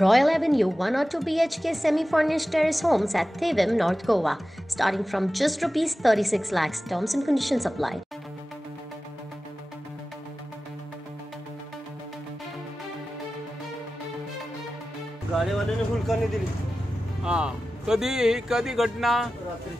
Royal Avenue 1 or 2 BHK semi-furnished terrace homes at Thevim, North Goa, starting from just rupees 36 lakhs. Terms and conditions apply. गाडीवाल्याने हुलकाने दिली हा कधी ही कधी घटना रात्री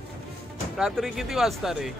रात्री किती वाजता रे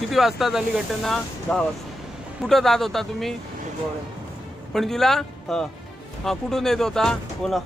किती वाजता झाली घटना दहा वाजता कुठं जात होता तुम्ही गोव्या पणजीला हा हा कुठून येत होता? पुन्हा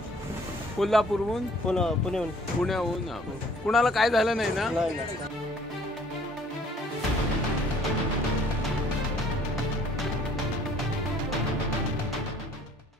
कोल्हापूरहून? पुन्हा पुण्याहून. पुण्याहून हा. कुणाला काय झालं नाही ना? नाही नाही.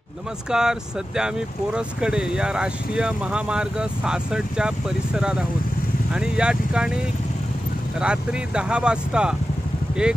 नमस्कार सध्या आम्ही पोरसकडे या राष्ट्रीय महामार्ग सासष्टच्या परिसरात आहोत. आणि या ठिकाणी रात्री दहा वाजता एक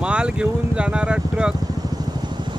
माल घेऊन जाणारा ट्रक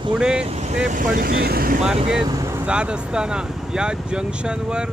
पुणे ते पणजी मार्गे जात असताना या जंक्शनवर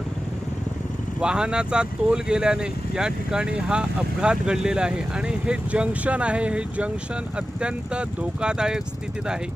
वाहनाचा तोल गेल्याने या ठिकाणी हा अपघात घडलेला आहे. आणि हे जंक्शन आहे हे जंक्शन अत्यंत धोकादायक स्थितीत आहे.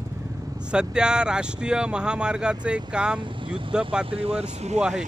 सध्या राष्ट्रीय महामार्गाचे काम युद्ध पातळीवर सुरू आहे.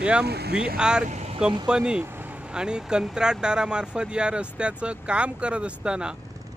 एम व्ही आर कंपनी आणि कंत्राटदारामार्फत या रस्त्याचं काम करत असताना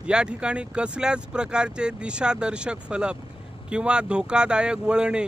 या ठिकाणी कसल्याच प्रकारचे दिशादर्शक फलक किंवा धोकादायक वळणे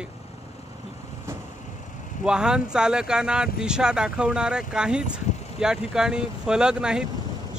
वाहन चालकांना दिशा दाखवणाऱ्या काहीच या ठिकाणी फलक नाहीत.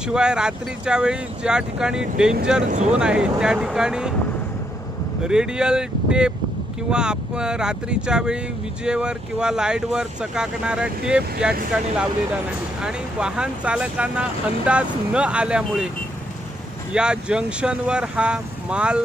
शिवाय रात्रीच्या वेळी ज्या ठिकाणी डेंजर झोन आहे त्या ठिकाणी रेडियल टेप किंवा आप रात्रीच्या वेळी विजेवर किंवा लाईटवर चकाकणारा टेप या ठिकाणी लावलेला नाही आणि वाहन चालकांना अंदाज न आल्यामुळे या जंक्शनवर हा माल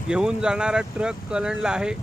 घेऊन जाणारा ट्रक कलंडला आहे.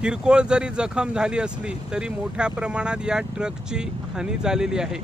किरकोळ जरी जखम झाली असली तरी मोठ्या प्रमाणात या ट्रकची हानी झालेली आहे.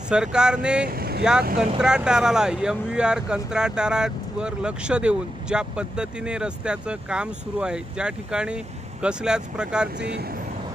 सरकारने या कंत्राटदाराला एम व्ही आर कंत्राटदारावर लक्ष देऊन ज्या पद्धतीने रस्त्याचं काम सुरू आहे ज्या ठिकाणी कसल्याच प्रकारची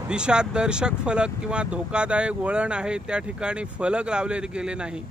दिशादर्शक फलक किंवा धोकादायक वळण आहे त्या ठिकाणी फलक लावले गेले नाही.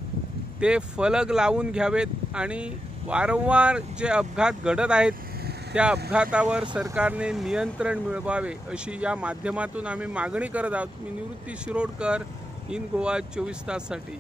ते फलक लावून घ्यावेत आणि वारंवार जे अपघात घडत आहेत त्या अपघातावर सरकारने नियंत्रण मिळवावे अशी या माध्यमातून आम्ही मागणी करत आहोत. मी निवृत्ती शिरोडकर इन गोवा चोवीस ताससाठी